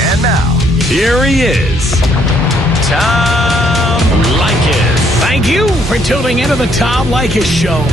And now, here he is, Tom Leykis. Thank you for tuning into the Tom Leykis Show.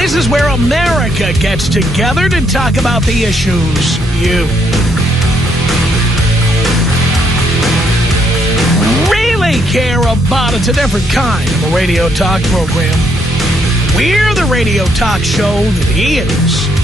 This is where America gets together to talk about the issues you really care about. It's a different kind of a radio talk program. We're the radio talk show that is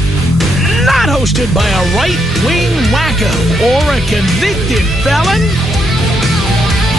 not hosted by a right-wing wacko or a convicted felon.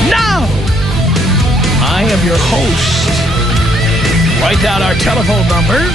No! I am your host. Write down our telephone number.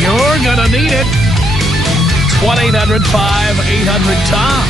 You're gonna need it. It's 1-800-5800-TOM.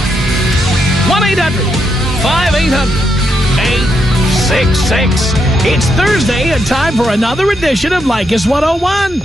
1-800-5800-866. It's Thursday and time for another edition of Leykis 101.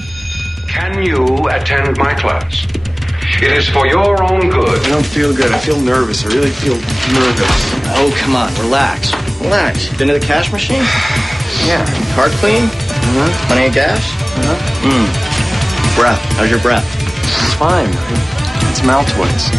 Can you attend my class? It is for your own good. I don't feel good. I feel nervous. I really feel nervous. Oh, come on. Relax. Relax. Been to the cash machine? Yeah. Car clean? Uh-huh. Plenty of gas? Uh-huh. Mmm. Breath. How's your breath? It's fine. It's Maltoids.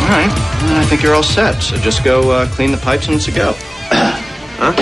All right. Well, I think you're all set. So just go uh, clean the pipes and it's a go. Huh?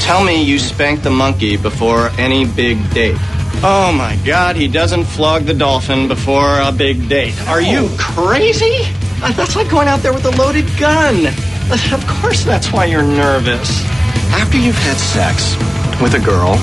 Tell me you spanked the monkey before any big date. Oh my God, he doesn't flog the dolphin before a big date. Are you crazy? Uh, That's like going out there with a loaded gun. Of course, that's why you're nervous. After you've had sex with a girl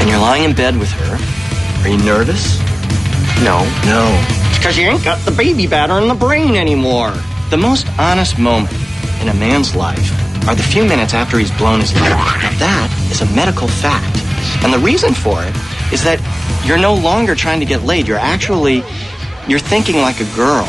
and you're lying in bed with her, are you nervous? No. No. It's because you ain't got the baby batter in the brain anymore. The most honest moment in a man's life are the few minutes after he's blown his load. Now that is a medical fact. And the reason for it is that you're no longer trying to get laid. You're actually, you're thinking like a girl.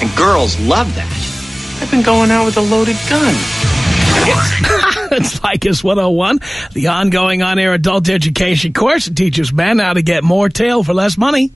And girls love that. I've been going out with a loaded gun. it's Leykis 101, the ongoing on-air adult education course that teaches men how to get more tail for less money.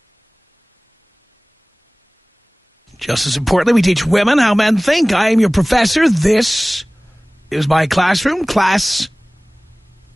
Just as importantly, we teach women how men think. I am your professor. This is my classroom. Class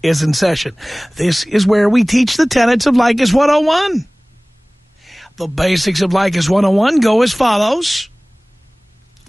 is in session. This is where we teach the tenets of Leykis 101. The basics of Leykis 101 go as follows.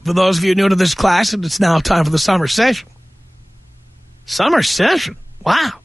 For those of you new to this class, and it's now time for the summer session. Summer session? Wow.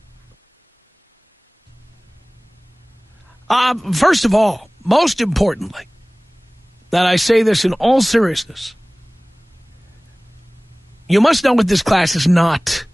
Uh, first of all, most importantly, that I say this in all seriousness, you must know what this class is not.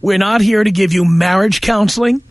We're not here to give you marriage counseling.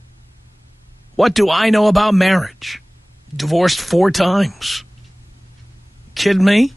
What do I know about marriage? Divorced four times. Kidding me?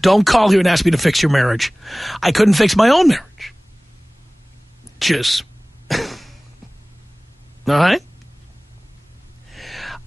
Don't call here and ask me to fix your marriage. I couldn't fix my own marriage. Just. All right?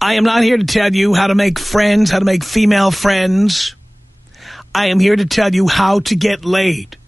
I am not here to tell you how to make friends, how to make female friends. I am here to tell you how to get laid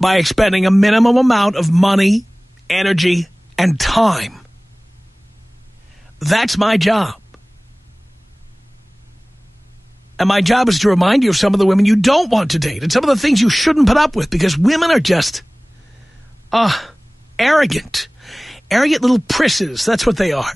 by expending a minimum amount of money, energy, and time. That's my job. And my job is to remind you of some of the women you don't want to date and some of the things you shouldn't put up with because women are just, uh, arrogant. Arrogant little prisses. That's what they are.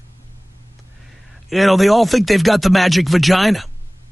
You know, they all think they've got the magic vagina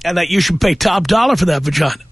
and that you should pay top dollar for that vagina.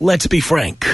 Let's be frank.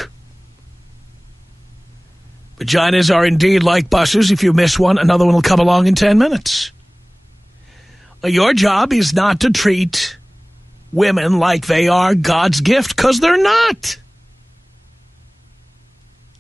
Vaginas are indeed like buses. If you miss one, another one will come along in 10 minutes. Uh, your job is not to treat women like they are God's gift, because they're not.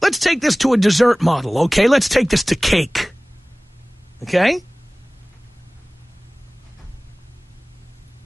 Let's take this to a dessert model, okay? Let's take this to cake, okay?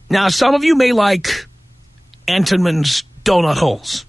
Now, some of you may like Entenmann's donut holes.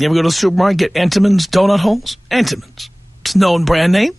You ever go to the supermarket, get Entenmann's donut holes? Entenmann's. It's a known brand name.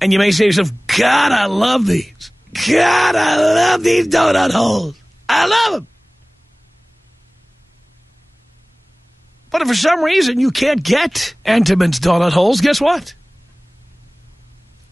And you may say to yourself, God, I love these. God, I love these donut holes. I love them. But if for some reason you can't get Entenmann's donut holes, guess what?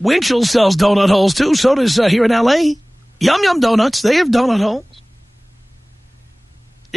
Winchell sells donut holes, too. So does uh, here in L.A. Yum Yum Donuts, they have donut holes.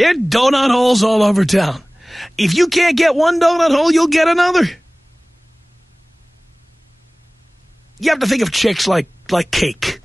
There are donut holes all over town. If you can't get one donut hole, you'll get another. you have to think of chicks like, like cake.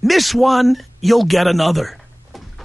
Miss one, you'll get another.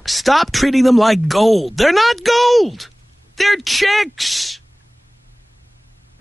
Stop treating them like gold. They're not gold. They're chicks.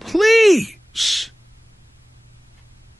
Please.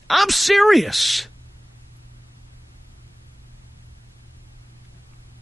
I'm serious.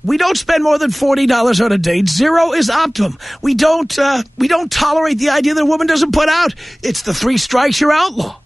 We don't spend more than $40 on a date. Zero is optimum. We don't, uh, we don't tolerate the idea that a woman doesn't put out. It's the three strikes, you're outlaw.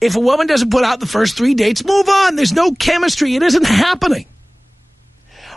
If a woman doesn't put out the first three dates, move on. There's no chemistry. It isn't happening.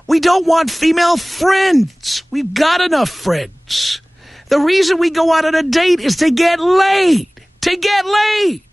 We don't want female friends. We've got enough friends. The reason we go out on a date is to get laid. To get laid.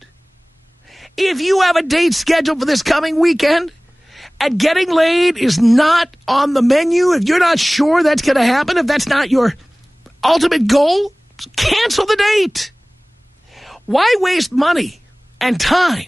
If you have a date scheduled for this coming weekend and getting laid is not on the menu, if you're not sure that's going to happen, if that's not your ultimate goal, cancel the date. Why waste money and time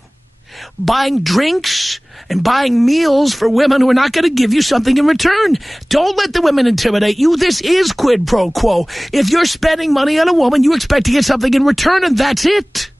buying drinks and buying meals for women who are not going to give you something in return. Don't let the women intimidate you. This is quid pro quo. If you're spending money on a woman, you expect to get something in return, and that's it.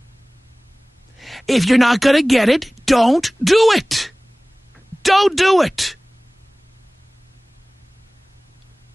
If you're not going to get it, don't do it. Don't do it.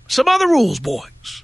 Some other rules, boys.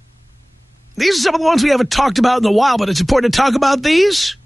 These are some of the ones we haven't talked about in a while, but it's important to talk about these.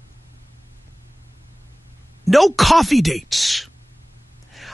No coffee dates.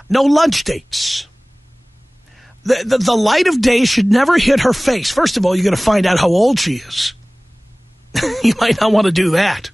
No lunch dates. The, the, the light of day should never hit her face. First of all, you're going to find out how old she is. you might not want to do that.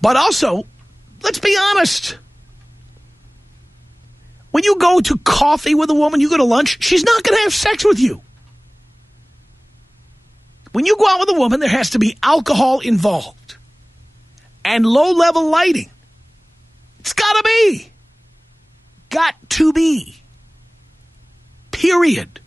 But also, let's be honest. When you go to coffee with a woman, you go to lunch, she's not going to have sex with you. When you go out with a woman, there has to be alcohol involved and low-level lighting. It's got to be. Got to be. Period.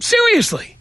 Seriously.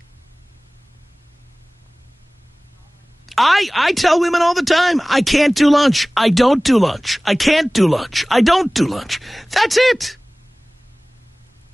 I, I tell women all the time, I can't do lunch. I don't do lunch. I can't do lunch. I don't do lunch. That's it.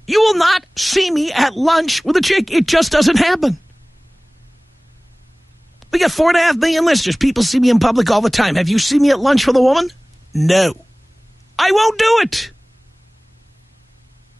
You will not see me at lunch with a chick. It just doesn't happen. We got four and a half million listeners. People see me in public all the time. Have you seen me at lunch with a woman? No. I won't do it.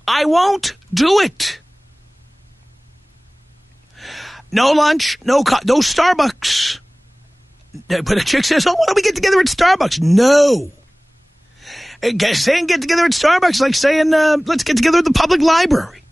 I won't do it. No lunch, no no Starbucks. But a chick says, oh, why don't we get together at Starbucks? No. Saying get together at Starbucks is like saying, uh, let's get together at the public library.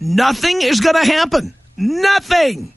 Nothing is going to happen. Nothing.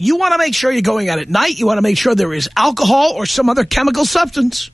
You want to make sure you're going out at night. You want to make sure there is alcohol or some other chemical substance.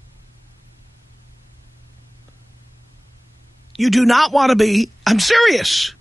You do not want to be, I'm serious.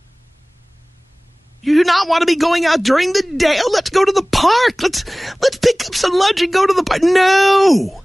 You do not want to be going out during the day. Oh, let's go to the park. Let's let's pick up some lunch and go to the park. No.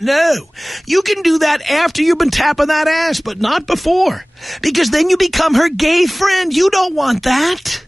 No. You can do that after you've been tapping that ass, but not before. Because then you become her gay friend. You don't want that.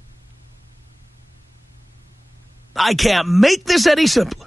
I can't make this any simpler.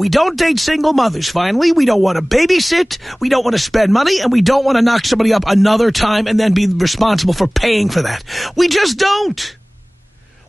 We don't date single mothers, finally. We don't want to babysit. We don't want to spend money. And we don't want to knock somebody up another time and then be responsible for paying for that. We just don't.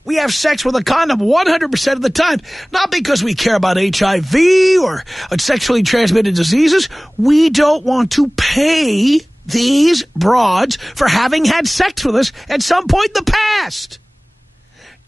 We have sex with a condom 100% of the time. Not because we care about HIV or sexually transmitted diseases. We don't want to pay these broads for having had sex with us at some point in the past.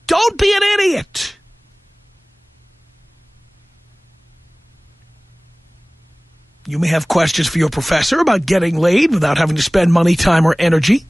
Don't be an idiot. You may have questions for your professor about getting laid without having to spend money, time, or energy.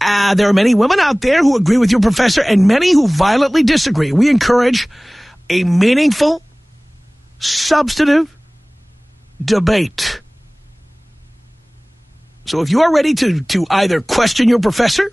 Uh, there are many women out there who agree with your professor and many who violently disagree. We encourage a meaningful, substantive debate. So if you are ready to, to either question your professor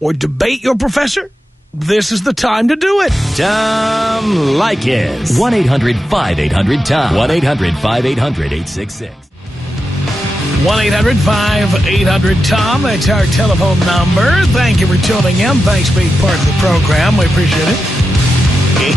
or debate your professor, this is the time to do it. Tom Leykis. 1-800-5800-TOM. 1-800-5800-866. 1-800-5800-TOM. That's our telephone number. Thank you for tuning in. Thanks for being part of the program. We appreciate it.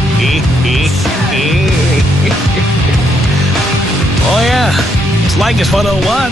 oh, yeah. It's Leykis 101.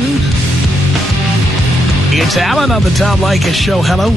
It's Alan on the Tom Leykis show. Hello.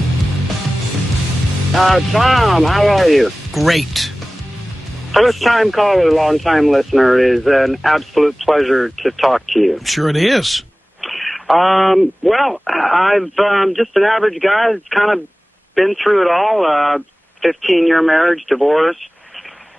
Uh, Tom, how are you? Great. First time caller, long time listener. It is an absolute pleasure to talk to you. Sure it is. Um, well, I've um, just an average guy that's kind of been through it all. Uh, 15 year marriage, divorce.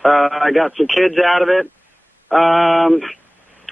Uh, I got some kids out of it. Um,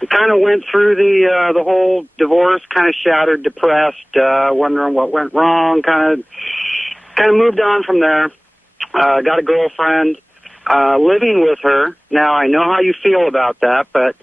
kind of went through the uh, the whole divorce, kind of shattered, depressed, uh, wondering what went wrong. Kind of kind of moved on from there. Uh, got a girlfriend, uh, living with her. Now I know how you feel about that, but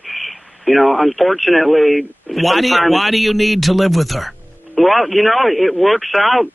you know, unfortunately, Why do you, why do you need to live with her? well, you know, it works out.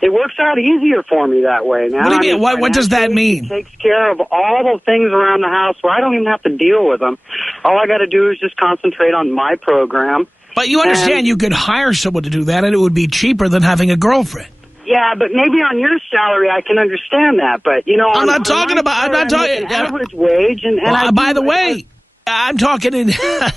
It works out easier for me that way. Now, What do you I mean? What- what does that mean? Takes care of all the things around the house where I don't even have to deal with them. All I got to do is just concentrate on my program. But you understand And- you could hire someone to do that and it would be cheaper than having a girlfriend. Yeah, but maybe on your salary I can understand that. But you know, I'm on- not talking about- I'm not talking- average wage. And, and Well, I uh, by do- the way, I'm talking in, I'm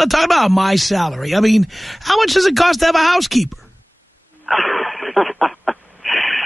not talking about my salary. I mean, how much does it cost to have a housekeeper?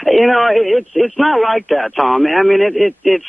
you know, it, it's it's not like that, Tom. I mean, it, it it's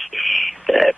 uh,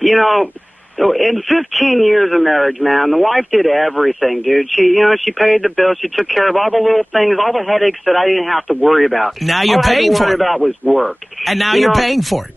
you know. Oh, In 15 years of marriage, man, the wife did everything, dude. She, you know, she paid the bills. She took care of all the little things, all the headaches that I didn't have to worry about. Now you're all I had paying to for it. about was work. And now You you're know, paying for it.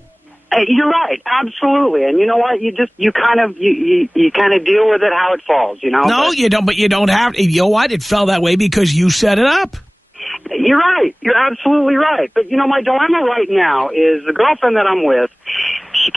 You're right, absolutely. And you know what? You just you kind of you you, you kind of deal with it how it falls. You know. No, But you don't, but you don't have, you know what? It fell that way because you set it up. you're right. You're absolutely right. But you know, my dilemma right now is the girlfriend that I'm with.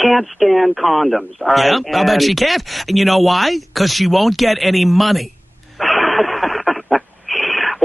Can't stand condoms. All right. Yeah, I bet she can't. And you know why? Because she won't get any money.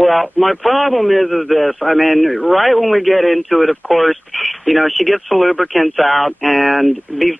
Well, my problem is is this. I mean, right when we get into it, of course, you know, she gets the lubricants out and be,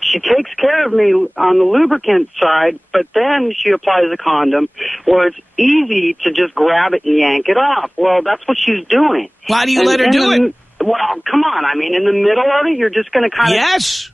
she takes care of me on the lubricant side, but then she applies a condom where it's easy to just grab it and yank it off. Well, that's what she's doing. Why do you And let her do it? Well, come on. I mean, in the middle of it, you're just going to kind of. Yes.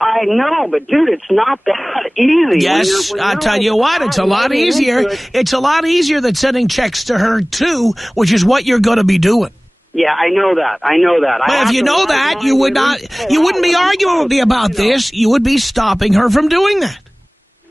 I know, but dude, it's not that easy. When Yes, you're- when I'll tell you what, it's a lot easier. it- It's a lot easier than sending checks to her, too, which is what you're going to be doing. Yeah, I know that. I know that. I But have if you know that, you would not, you wouldn't be arguing with me about this. You would be stopping her from doing that.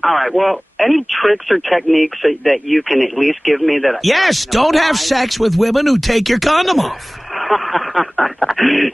All right. Well, any tricks or techniques that, that you can at least give me that? Yes, don't have I- sex with women who take your condom off.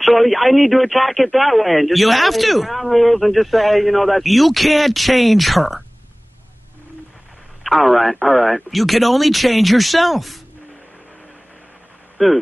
so I need to attack it that way and just You have to. ground rules and just say, you know, that's You can't change her. all right. All right. You can only change yourself. Hmm.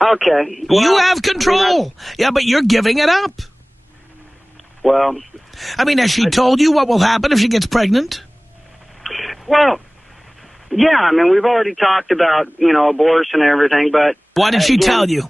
Okay. you have control. Yeah, but you're giving it up. Well, I mean, has she told you what will happen if she gets pregnant? well, yeah. I mean, we've already talked about you know abortion and everything, but Why did she Again, tell you?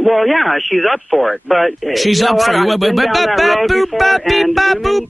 well, yeah, she's up for it. But uh, She's up for what? you. I've been down that road before, and women-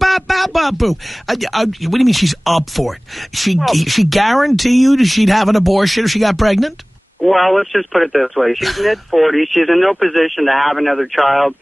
uh, What do you mean she's up for it? She she guarantee you that she'd have an abortion if she got pregnant? Well, let's just put it this way. She's mid 40s. She's in no position to have another child.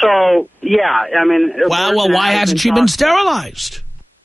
So, yeah, I mean... Well, well, why has hasn't she been sterilized?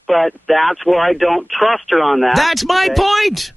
But that's where I don't trust her on that. That's my Okay? point.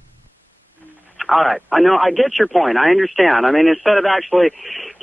All right. I know. I get your point. I understand. I mean, instead of actually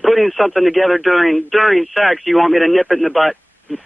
putting something together during during sex, you want me to nip it in the butt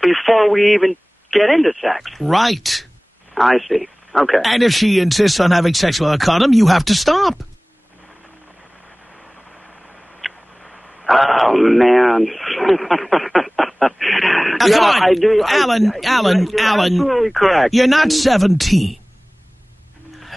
before we even get into sex. Right. I see. Okay. And if she insists on having sex with a condom, you have to stop. Oh man. Now, on. I do. Alan, I- Alan, you're Alan. Absolutely correct. You're not 17.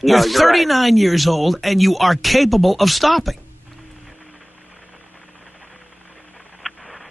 No, You're you're 39 years old, and you are capable of stopping.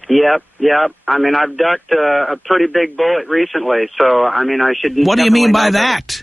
Yep, yep. I mean, I've ducked uh, a pretty big bullet recently, so I mean, I should. What do you mean by know that?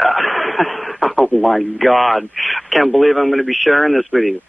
oh my God! I can't believe I'm going to be sharing this with you.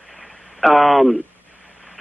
Um,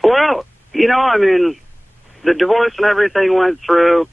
well, you know, I mean, the divorce and everything went through,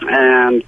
and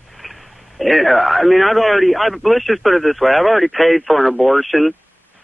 I mean, I've already. I've, let's just put it this way: I've already paid for an abortion.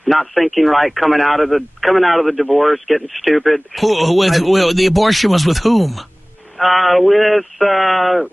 Not thinking right, coming out of the coming out of the divorce, getting stupid. Who, with, with- the abortion was with whom? Uh, with, uh,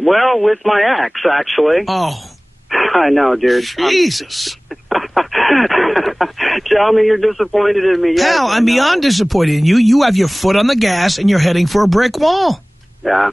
well, with my ex, actually. Oh, I know, dude. Jesus. me you're disappointed in me. Yes, I I'm beyond disappointed in you. You have your foot on the gas and you're heading for a brick wall. Yeah.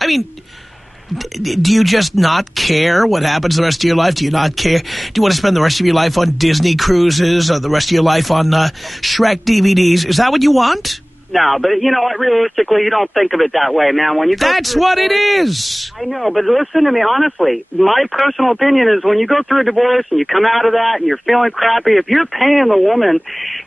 I mean, d- do you just not care what happens the rest of your life? Do you not care? Do you want to spend the rest of your life on Disney cruises or the rest of your life on uh, Shrek DVDs? Is that what you want? No, but you know what? Realistically, you don't think of it that way, man. When you That's what it divorce- is. I know, but listen to me honestly. My personal opinion is when you go through a divorce and you come out of that and you're feeling crappy, if you're paying the woman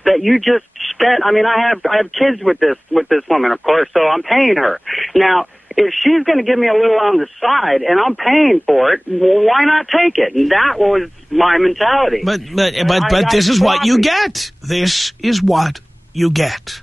that you just spent, I mean, I have I have kids with this with this woman, of course, so I'm paying her. Now, if she's going to give me a little on the side and I'm paying for it, well, why not take it? And that was my mentality. But but but but this is what you get. This is what you get.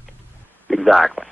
Exactly.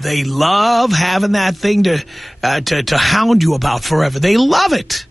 They love having that thing to uh, to to hound you about forever. They love it.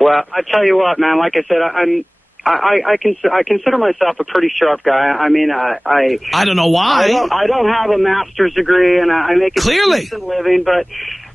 Well, I tell you what, man. Like I said, I, I'm. I, I, I, cons- I consider myself a pretty sharp guy. I mean, I, I, I don't know I don't, why. I don't have a master's degree, and I, I make a Clearly. decent living. But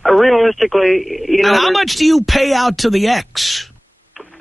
realistically, you know, And how much do you pay out to the ex?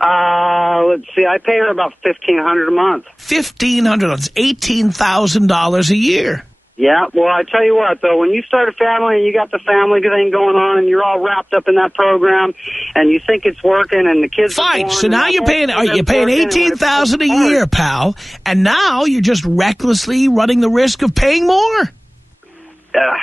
Uh, let's see. I pay her about fifteen hundred a month. Fifteen hundred dollars, eighteen thousand dollars a year. Yeah. Well, I tell you what, though, when you start a family and you got the family thing going on, and you're all wrapped up in that program, and you think it's working, and the kids. Fine. So now you're paying are you paying working, and when eighteen thousand a year, pal, and now you're just recklessly running the risk of paying more. uh,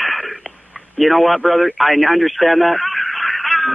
you know what, brother? I understand that.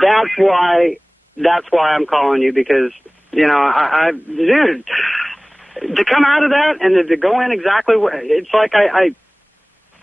That's why. That's why I'm calling you because you know I, I dude to come out of that and to go in exactly where it's like I, I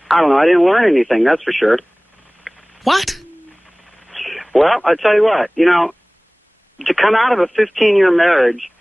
I don't know. I didn't learn anything. That's for sure. What? Well, I tell you what. You know, to come out of a 15 year marriage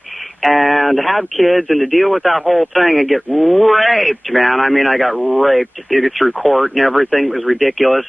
and have kids and to deal with that whole thing and get raped, man. I mean, I got raped through court and everything. It was ridiculous.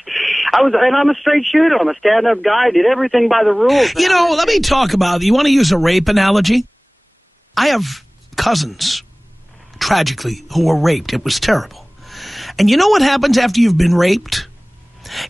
I was, and I'm a straight shooter. I'm a stand up guy. Did everything by the rules. You know, let me talk about. You want to use a rape analogy? I have cousins, tragically, who were raped. It was terrible. And you know what happens after you've been raped?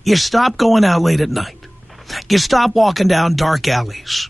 You stop going out late at night. You stop walking down dark alleys.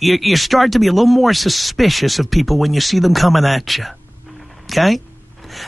You, you start to be a little more suspicious of people when you see them coming at you. Okay?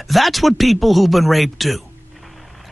That's what people who've been raped do.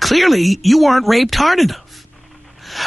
Clearly, you weren't raped hard enough.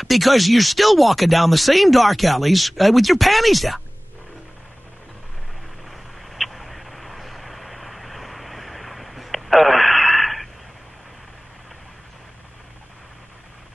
Because you're still walking down the same dark alleys uh, with your panties down.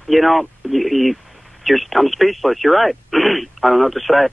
you know, you, you just I'm speechless. You're right. I don't know what to say.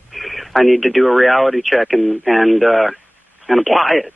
I need to do a reality check and and uh, and apply it.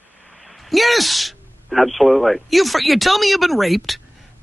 Yes. Absolutely. You you tell me you've been raped,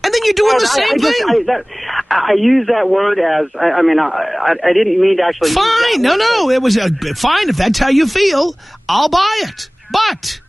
and then you're doing the I- same I, just- thing. I, that, I use that word as I, I mean I, I didn't mean to actually. Fine. No, no. It was uh, fine if that's how you feel. I'll buy it. But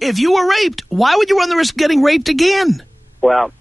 if you were raped, why would you run the risk of getting raped again? Well,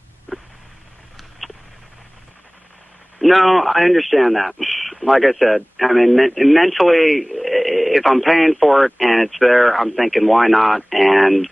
no, I understand that. Like I said, I mean, men- mentally, if I'm paying for it and it's there, I'm thinking, why not? And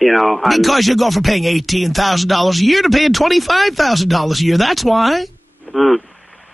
you know, I'm, Because you go from paying eighteen thousand dollars a year to paying twenty five thousand dollars a year. That's why. Mm,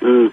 mm.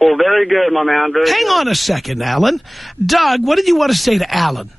Well, very good, my man. Very Hang good. on a second, Alan. Doug, what did you want to say to Alan?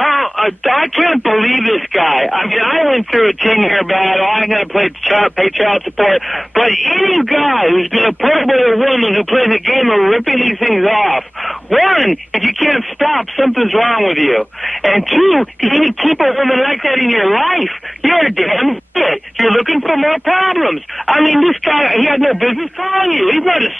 Oh, I, I can't believe this guy. I mean, I went through a 10-year battle. I'm going to play child, pay child support. But any guy who's to put up with a woman who plays a game of ripping these things off, one, if you can't stop, something's wrong with you. And two, you keep a woman like that in your life, you're a damn idiot. You're looking for more problems. I mean, this guy, he had no business calling you. He's not a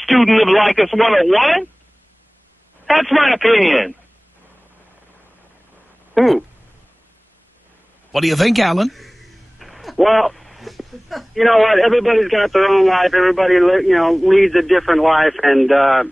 student of Leykis 101. That's my opinion. Hmm. What do you think, Alan? Well, you know what? Everybody's got their own life. Everybody, li- you know, leads a different life, and uh,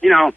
you know,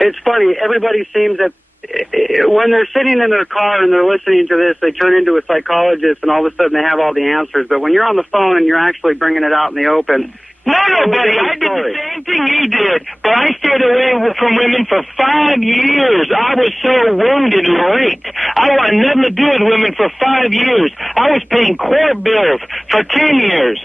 it's funny. Everybody seems that eh, when they're sitting in their car and they're listening to this, they turn into a psychologist, and all of a sudden they have all the answers. But when you're on the phone and you're actually bringing it out in the open, No, no, buddy. I'm did the same thing he did, but I stayed away from women for five years. I was so wounded and raped. I want nothing to do with women for five years. I was paying court bills for ten years.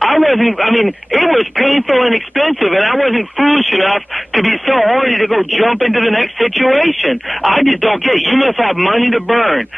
I wasn't, I mean, it was painful and expensive, and I wasn't foolish enough to be so horny to go jump into the next situation. I just don't get it. You must have money to burn.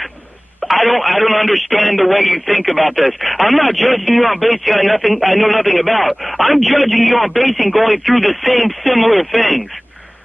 I don't I don't understand the way you think about this. I'm not judging you on basing on nothing I know nothing about. I'm judging you on basing going through the same similar things.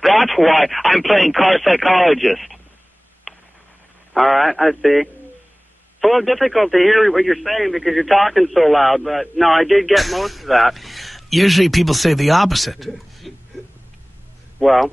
That's why I'm playing car psychologist. All right, I see. It's a little difficult to hear what you're saying because you're talking so loud, but no, I did get most of that. Usually people say the opposite. Well,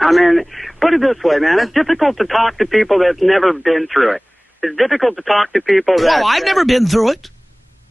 I mean, put it this way, man. It's difficult to talk to people that's never been through it. It's difficult to talk to people that... Well, I've uh, never been through it.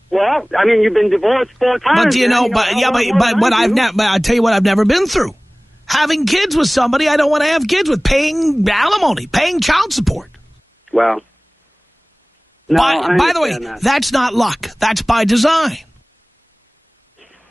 Well, I mean, you've been divorced four times. But do you know, but yeah, but, but, I've never, I tell you what I've never been through. Having kids with somebody I don't want to have kids with, paying alimony, paying child support. Well, no, by, by the way, that. that's not luck. That's by design.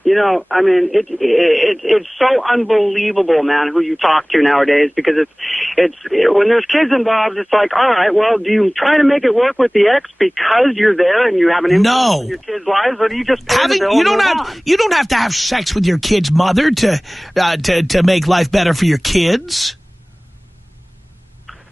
You know, I mean, it, it, it it's so unbelievable, man, who you talk to nowadays because it's it's when there's kids involved, it's like, all right, well, do you try to make it work with the ex because you're there and you have an influence No. on your kids' lives, or do you just pay Having you don't have on? you don't have to have sex with your kid's mother to uh, to to make life better for your kids.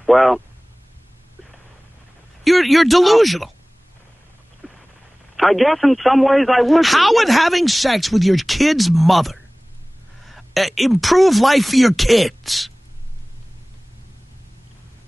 Well, You're you're delusional. I guess in some ways I would. How would having sex with your kid's mother uh, improve life for your kids?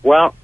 Well,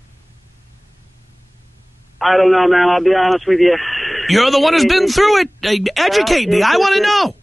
I don't know, man. I'll be honest with you. You're the one who's been through it. Uh, Educate Well, me. I want to know.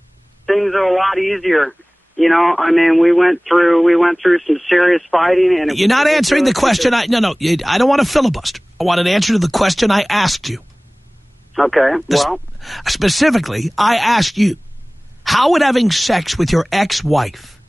Things are a lot easier. You know, I mean, we went through we went through some serious fighting, and it You're not answering the question. I no no. I don't want to filibuster. I want an answer to the question I asked you. Okay, well, Specifically, I asked you, how would having sex with your ex-wife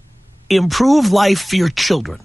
improve life for your children?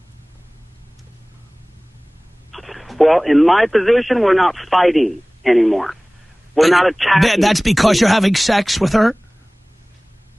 well, in my position, we're not fighting anymore. We're not attacking. That's because you're having sex with her?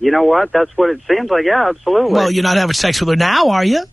You know what? That's what it seems like. Yeah, absolutely. Well, you're not having sex with her now, are you?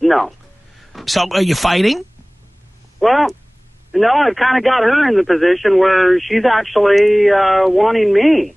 no. So are you fighting? Well, no, I've kind of got her in the position where she's actually uh, wanting me.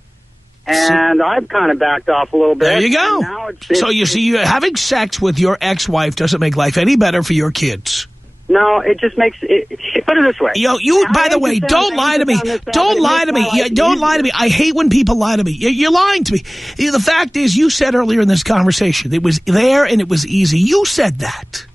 And I've kind of backed off a little bit. There you go. Now it's, so you see, you having sex with your ex-wife doesn't make life any better for your kids. No, it just makes it. Put it this way. You know, you, I by the way, don't lie to me. sound this bad, Don't lie to me. Yeah, don't lie to me. I hate when people lie to me. You- You're lying to me. The fact is, you said earlier in this conversation, it was there and it was easy. You said that.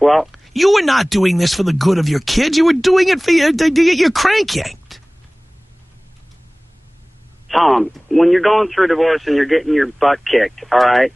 Well, You were not doing this for the good of your kids. You were doing it for your, to get your crank yanked. Tom, when you're going through a divorce and you're getting your butt kicked, all right,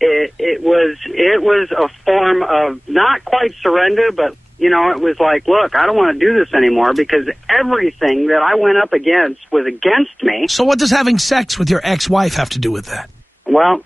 it, it was it was a form of not quite surrender, but you know, it was like, look, I don't want to do this anymore because everything that I went up against was against me. So what does having sex with your ex-wife have to do with that? Well,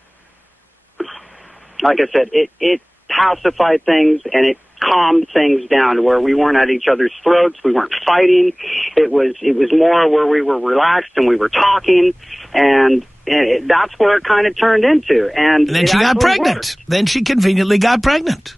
like I said, it it pacified things and it calmed things down to where we weren't at each other's throats, we weren't fighting. It was it was more where we were relaxed and we were talking, and, and it, that's where it kind of turned into. And, And then she got pregnant. worked. Then she conveniently got pregnant.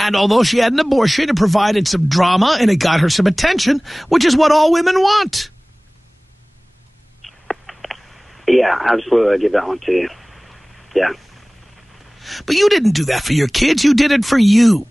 And although she had an abortion, it provided some drama and it got her some attention, which is what all women want. Yeah, absolutely. I give that one to you. Yeah. But you didn't do that for your kids. You did it for you.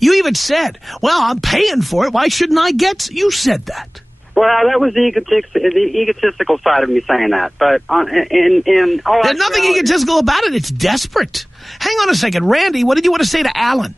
You even said, well, I'm paying for it. Why shouldn't I get... You said that. Well, that was the, egotistic, the egotistical side of me saying that. But on, in in all There's nothing egotistical about it. It's desperate. Hang on a second. Randy, what did you want to say to Alan?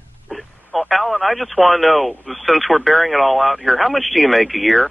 Well, Alan, I just want to know, since we're bearing it all out here, how much do you make a year?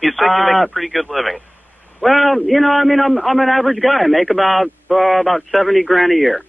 You said you Uh, make a pretty good living. Well, you know, I mean, I'm I'm an average guy. I make about uh, about seventy grand a year.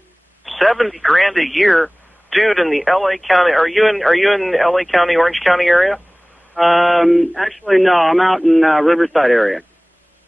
Seventy grand a year, dude. In the L.A. County, are you in? Are you in the L.A. County, Orange County area? Um, actually, no, I'm out in uh, Riverside area.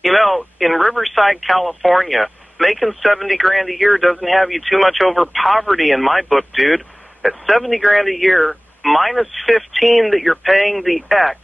You know, in Riverside, California, making seventy grand a year doesn't have you too much over poverty in my book, dude. At seventy grand a year, minus fifteen that you're paying the ex,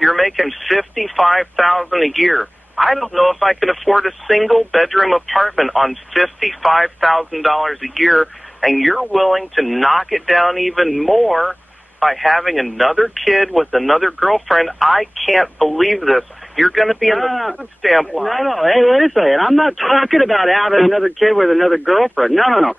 you're making fifty-five thousand a year. I don't know if I can afford a single bedroom apartment on fifty-five thousand dollars a year, and you're willing to knock it down even more by having another kid with another girlfriend. I can't believe this. You're going to be in the food stamp line. No, no. Hey, wait a second. I'm not talking about having another kid with another girlfriend. No, no, no.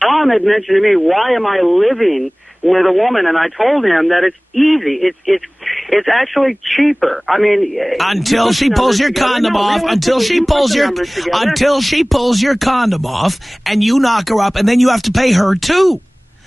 Tom had mentioned to me, why am I living with a woman? And I told him that it's easy. It's it's it's actually cheaper. I mean, Until she pulls your together. condom No, off, until she you pulls your until she pulls your condom off and you knock her up and then you have to pay her too.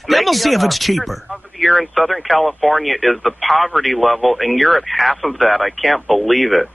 Then we'll see if it's cheaper. A year in Southern California is the poverty level, and you're at half of that. I can't believe it.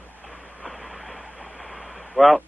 Well,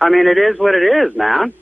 I mean, it is what it is, man.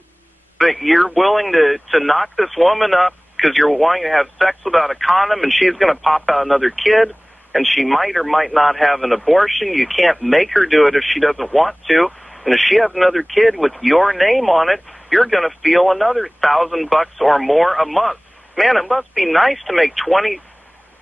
But you're willing to to knock this woman up because you're wanting to have sex without a condom, and she's going to pop out another kid, and she might or might not have an abortion. You can't make her do it if she doesn't want to. And if she has another kid with your name on it, you're going to feel another thousand bucks or more a month. Man, it must be nice to make twenty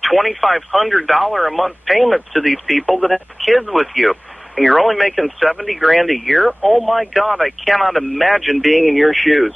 twenty five hundred dollar a month payments to these people that have kids with you, and you're only making seventy grand a year. Oh my God, I cannot imagine being in your shoes.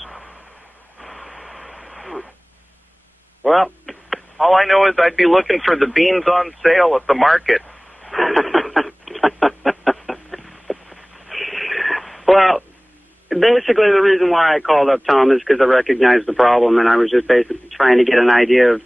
Well, all I know is I'd be looking for the beans on sale at the market. Well, basically the reason why I called up Tom is because I recognized the problem, and I was just basically trying to get an idea of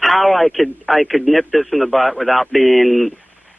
how I could I could nip this in the butt without being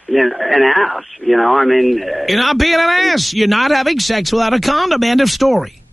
you know, an ass. You know, I mean, uh, You're not being an ass. You're not having sex without a condom. End of story.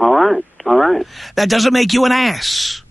all right, all right. That doesn't make you an ass.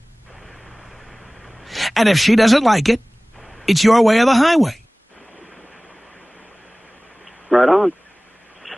And if she doesn't like it, it's your way or the highway. Right on.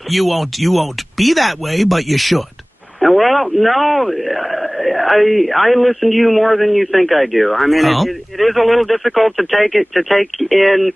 You won't. You won't be that way, but you should. Well, no, uh, I I listen to you more than you think I do. I mean, Oh. it, it, is a little difficult to take it to take in.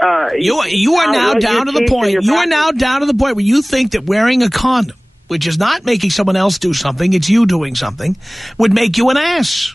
Uh, You you are now down to the point. You are now down to the point where you think that wearing a condom, which is not making someone else do something, it's you doing something, would make you an ass.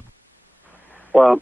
Well,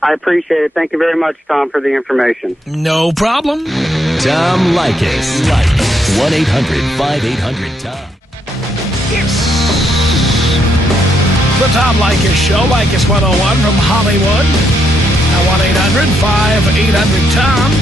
I appreciate it. Thank you very much, Tom, for the information. No problem. Tom Leykis. 1-800-5800-TOM. The Tom Leykis Show, Leykis 101 from Hollywood. At 1-800-5800-TOM.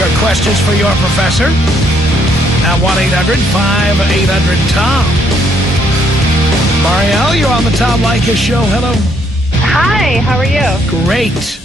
Your questions for your professor. At 1-800-5800-TOM. Marielle, you're on the Tom Leykis Show. Hello. Hi, how are you? Great.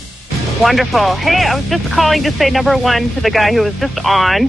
Wonderful. Hey, I was just calling to say number one to the guy who was just on.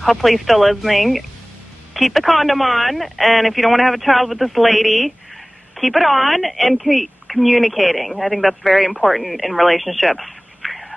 Hopefully, he's still listening. Keep the condom on, and if you don't want to have a child with this lady, keep it on and keep communicating. I think that's very important in relationships.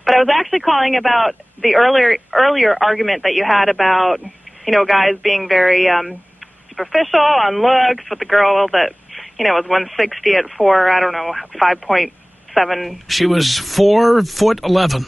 But I was actually calling about the earlier earlier argument that you had about you know guys being very um, superficial on looks with the girl that you know was 160 at four I don't know 5.7 She was four foot eleven.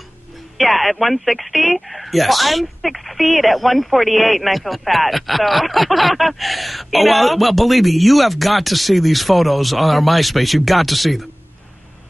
yeah, at 160. Yes. Well, I'm six feet at 148, and I feel fat. So, oh, well, well, believe me, you have got to see these photos on our MySpace. You've got to see them.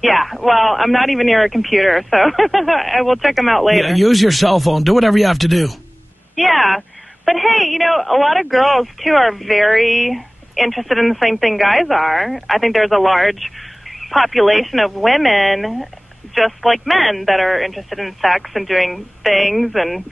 yeah. Well, I'm not even near a computer, so I will check them out later. Yeah, use your cell phone. Do whatever you have to do. Yeah. But hey, you know, a lot of girls too are very interested in the same thing guys are. I think there's a large population of women just like men that are interested in sex and doing things and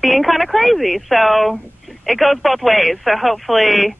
being kind of crazy. So it goes both ways. So hopefully,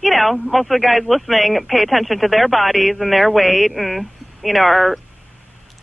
you know, most of the guys listening pay attention to their bodies and their weight and, you know, are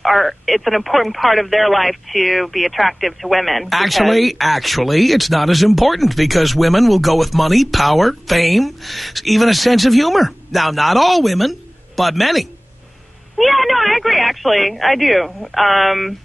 are it's an important part of their life to be attractive to women. Actually, actually, it's not as important because women will go with money, power, fame, even a sense of humor. Now, not all women, but many. Yeah, no, I agree. Actually, I do. Um,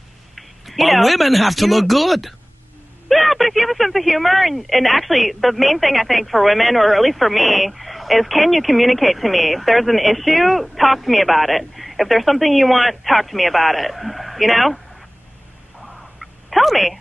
you But know, women have to look good. yeah, but if you have a sense of humor, and, and actually, the main thing I think for women, or at least for me, is can you communicate to me? If there's an issue, talk to me about it. If there's something you want, talk to me about it. You know, tell me.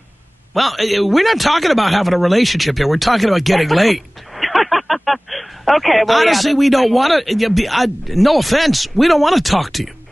Well, eh, we're not talking about having a relationship here. We're talking about getting laid. Okay. Well, Honestly, yeah, we don't want to. No offense, we don't want to talk to you.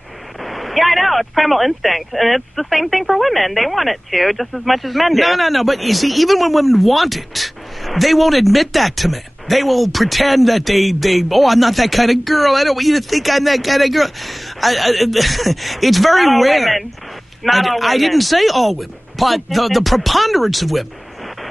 Yeah, I know it's primal instinct, and it's the same thing for women. They want it too, just as much as men do. No, no, no. But you see, even when women want it, they won't admit that to men. They will pretend that they, they oh, I'm not that kind of girl. I don't want you to think I'm that kind of girl. I, I, it's very all rare. Women. Not I, all women. I didn't say all women, but the, the preponderance of women.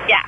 Yeah.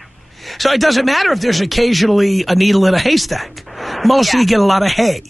So it doesn't matter if there's occasionally a needle in a haystack. Mostly Yeah. you get a lot of hay.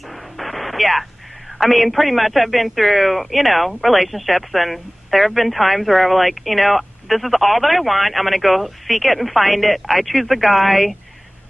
I mean, pretty much I've been through, you know, relationships, and there have been times where I'm like, you know, this is all that I want. I'm going to go seek it and find it. I choose the guy.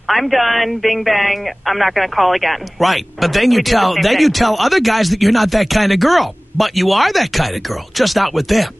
I'm done. Bing, bang. I'm not going to call again. Right. But then you We do the tell then thing. you tell other guys that you're not that kind of girl. But you are that kind of girl, just not with them.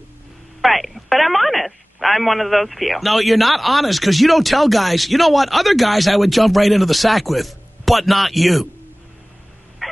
Right. But I'm honest. I'm one of those few. No, you're not honest because you don't tell guys, you know what, other guys I would jump right into the sack with, but not you.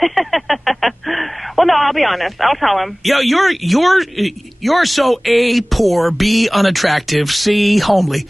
Well, no, I'll be honest. I'll tell him. You know, you're, you're, you're so A, poor, B, unattractive, C, homely,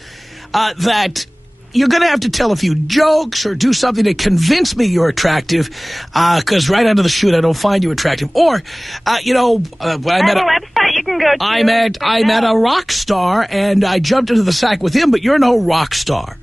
uh, that you're going to have to tell a few jokes or do something to convince me you're attractive because right under the chute I don't find you attractive. Or, uh, you know, uh, when I I met have a, website you can go to. I met I met a rock star and I jumped into the sack with him, but you're no rock star.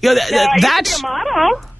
You know, th- No, I used to be that's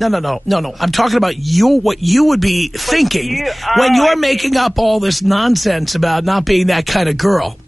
no, no, no, no, no. I'm talking about you. What you would be thinking you- when you're I see. making up all this nonsense about not being that kind of girl.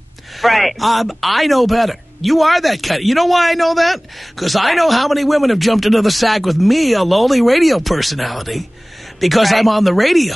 Right. Um, I know better. You are that kind. You know why I know that? Because I know how many women have jumped into the sack with me, a lowly radio personality, because Right. I'm on the radio.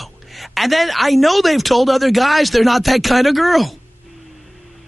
And then I know they've told other guys they're not that kind of girl.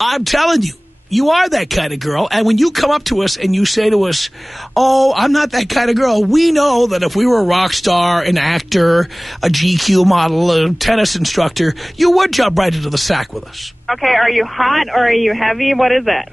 I'm telling you, you are that kind of girl. And when you come up to us and you say to us, oh, I'm not that kind of girl, we know that if we were a rock star, an actor, a GQ model, a tennis instructor, you would jump right into the sack with us. okay, are you hot or are you heavy? What is it?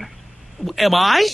Am I?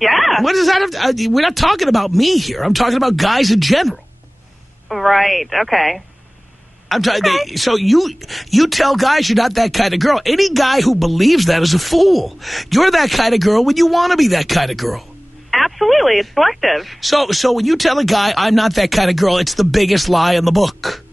Yeah. What does that have to, uh, we're not talking about me here. I'm talking about guys in general. Right. Okay. I'm talking. So you you tell guys you're not that kind of girl. Any guy who believes that is a fool. You're that kind of girl when you want to be that kind of girl. Absolutely. It's selective. So so when you tell a guy I'm not that kind of girl, it's the biggest lie in the book.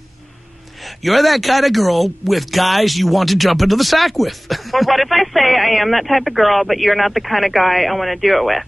You're that kind of girl with guys you want to jump into the sack with. Well, what if I say I am that type of girl, but you're not the kind of guy I want to do it with?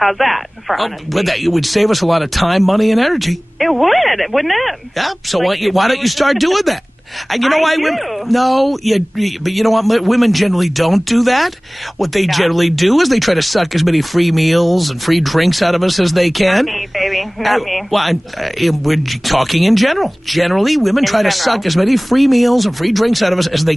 How's that for Oh, honesty? but that it would save us a lot of time, money, and energy. It would, wouldn't it? Yeah. So Like why, why don't you start doing that? And you know I why do. women? No, you, but you know what? Women generally don't do that. What they generally do is they try to suck as many free meals and free drinks out of us as they can. Me, baby. Not me. Well, I'm, uh, we're talking in general. Generally, women In try to suck as many free meals and free drinks out of us as they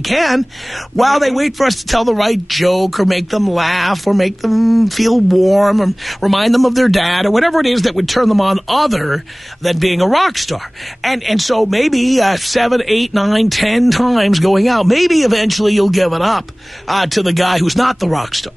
can while Mm-hmm. they wait for us to tell the right joke or make them laugh or make them feel warm or remind them of their dad or whatever it is that would turn them on other than being a rock star. And, and so maybe uh, seven, eight, nine, ten times going out, maybe eventually you'll give it up uh, to the guy who's not the rock star.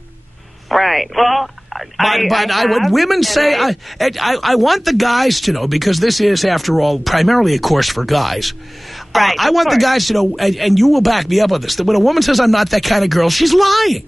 Right. Well, But, I, but I, have, would women say I, I, I I want the guys to know because this is after all primarily a course for guys. Uh, Right, I of want the guys to know, and, and you will back me up on this, that when a woman says I'm not that kind of girl, she's lying.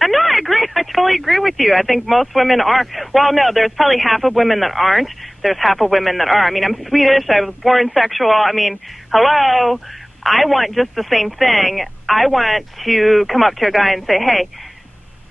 Uh, No, I agree. I totally agree with you. I think most women are. Well, no, there's probably half of women that aren't. There's half of women that are. I mean, I'm Swedish. I was born sexual. I mean, hello. I want just the same thing. I want to come up to a guy and say, hey,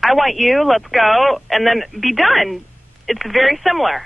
I want you. Let's go. And then be done. It's very similar.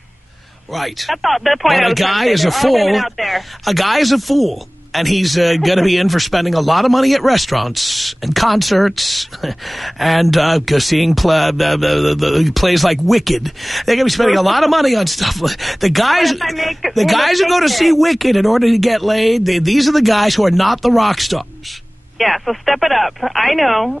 Right. That's all, the point But a guy is a There are women fool. A guy is a fool. And he's uh, going to be in for spending a lot of money at restaurants and concerts and uh, seeing pla- the, the, the, the plays like Wicked. They're going to be spending a lot of money on stuff. The guys, make- the guys who go to face see. Wicked in order to get laid, they, these are the guys who are not the rock stars. Yeah, so step it up. I know. I know.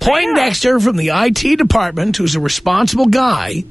Poindexter from the IT department, who's a responsible guy,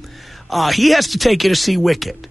uh, he has to take you to see Wicked.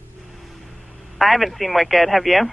I haven't seen Wicked. Have you?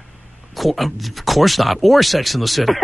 Co- uh, Of course not. Or Sex in the City.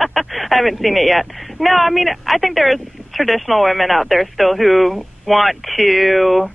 I haven't seen it yet. No, I mean, I think there's traditional women out there still who want to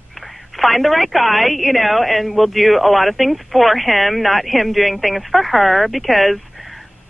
find the right guy, you know, and will do a lot of things for him, not him doing things for her, because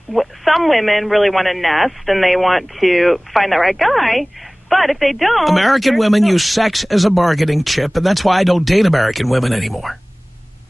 w- some women really want to nest and they want to find the right guy. But if they don't, American women still- use sex as a bargaining chip, and that's why I don't date American women anymore.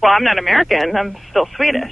Well, I'm not American. I'm still Swedish.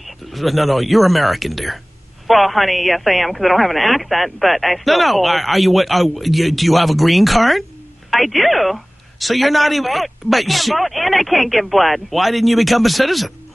No, no, you're American, dear. Well, honey, yes, I am because I don't have an accent, but I No, still no. hold- Are, are you? what- Are, you, do you have a green card? I do. So you're not even... Vote. But I can't she- vote and I can't give blood. why didn't you become a citizen?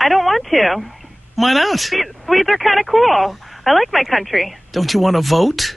I don't want to. Why not? Swedes Swedes are kind of cool. I like my country. Don't you want to vote?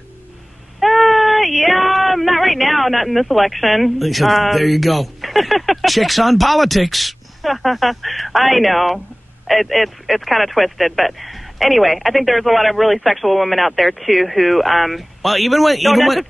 Uh, yeah, not right now, not in this election. Um, there you go. Chicks on politics. I know. It, it's it's kind of twisted, but anyway, I think there's a lot of really sexual women out there too who um Well, even when even when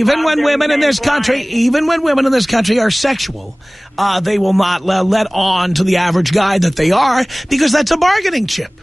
even when women in this country, even when women in this country are sexual, uh, they will not le- let on to the average guy that they are because that's a bargaining chip.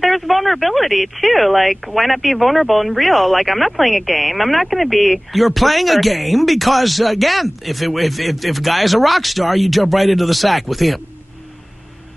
There's vulnerability too. Like, why not be vulnerable and real? Like, I'm not playing a game. I'm not going to be. You're playing a game because, again, if, it, if if if a guy is a rock star, you jump right into the sack with him.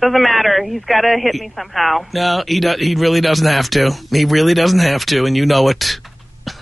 Doesn't matter. He's got to hit me somehow. No, he do, he really doesn't have to. He really doesn't have to, and you know it.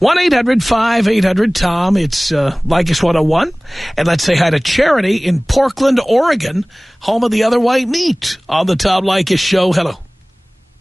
1-800-5800-TOM. It's uh, Leykis 101. And let's say hi to Charity in Portland, Oregon, home of the other white meat on the Tom Leykis show. Hello.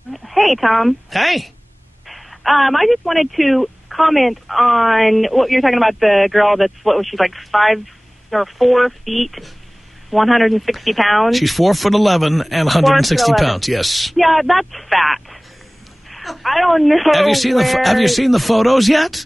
Hey, Tom. Hey. Um, I just wanted to comment on what you're talking about. The girl that's what was she like five or four feet, 160 pounds. She's 4 foot 11 and 160 11. pounds. Yes. yeah, that's fat. I don't know. Have you seen the Have you seen the photos yet?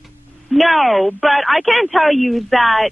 No, but I can tell you that.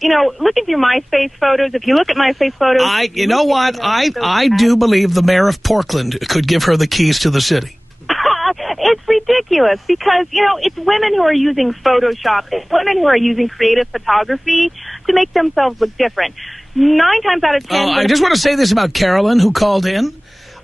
You know, looking through MySpace photos, if you look at MySpace photos... I, you know what? I, I do believe the mayor of Portland could give her the keys to the city. it's ridiculous because, you know, it's women who are using Photoshop, it's women who are using creative photography to make themselves look different. Nine times out of ten... Oh, I just want to say this about Carolyn, who called in.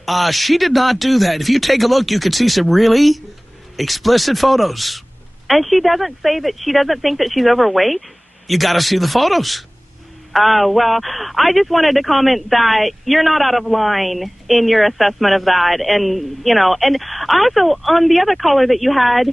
Uh, she did not do that. If you take a look, you could see some really explicit photos. And she doesn't say that she doesn't think that she's overweight. You got to see the photos. Uh, well, I just wanted to comment that you're not out of line in your assessment of that. And, you know, and also on the other caller that you had,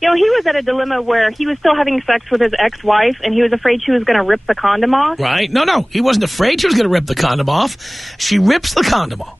you know, he was at a dilemma where he was still having sex with his ex-wife and he was afraid she was going to rip the condom off. Right? No, no. He wasn't afraid she was going to rip the condom off. She rips the condom off.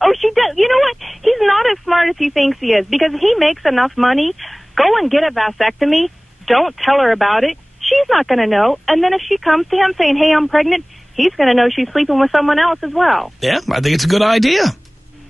Oh, she does. You know what? He's not as smart as he thinks he is because he makes enough money. Go and get a vasectomy. Don't tell her about it. She's not going to know. And then if she comes to him saying, hey, I'm pregnant, he's going to know she's sleeping with someone else as well. Yeah, I think it's a good idea.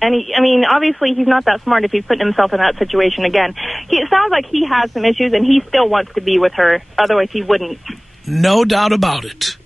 And he, I mean, obviously he's not that smart if he's putting himself in that situation again. He, it sounds like he has some issues and he still wants to be with her. Otherwise he wouldn't. No doubt about it.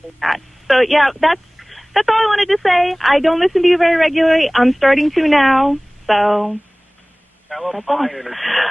So yeah, that's, that's all I wanted to say. I don't listen to you very regularly. I'm starting to now. So.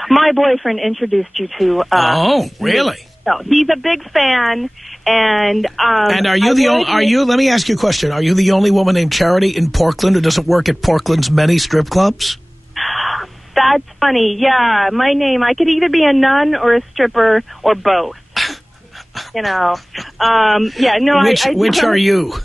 My boyfriend introduced you to, uh, oh, really? So he's a big fan and, um, And are you I the only, are you, let me ask you a question. Are you the only woman named Charity in Portland who doesn't work at Portland's many strip clubs? That's funny. Yeah, my name. I could either be a nun or a stripper or both. You know. Um, yeah. No. which I, I which are you?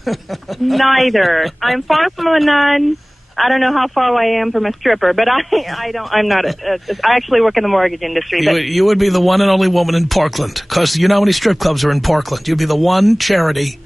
Neither. I'm far from a nun. I don't know how far I am from a stripper, but I I don't. I'm not. A, a, I actually work in the mortgage industry. You, you would be the one and only woman in Portland because you know how many strip clubs are in Portland. You'd be the one charity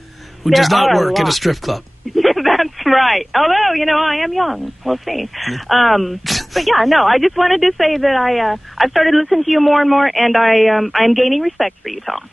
who There does not are a work at a strip club. that's right. Although you know I am young. We'll see. Um, but yeah, no. I just wanted to say that I uh, I've started listening to you more and more, and I um, I'm gaining respect for you, Tom.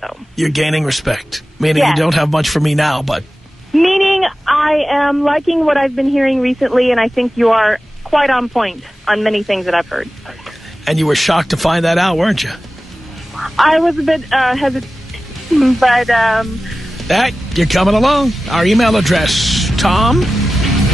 So. You're gaining respect, meaning Yeah. you don't have much for me now, but Meaning, I am liking what I've been hearing recently, and I think you are quite on point on many things that I've heard. and you were shocked to find that out, weren't you? I was a bit uh, hesitant, but um, That you're coming along. Our email address, Tom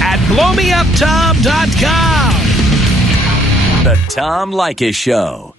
at blowmeuptom.com. The Tom Leykis Show.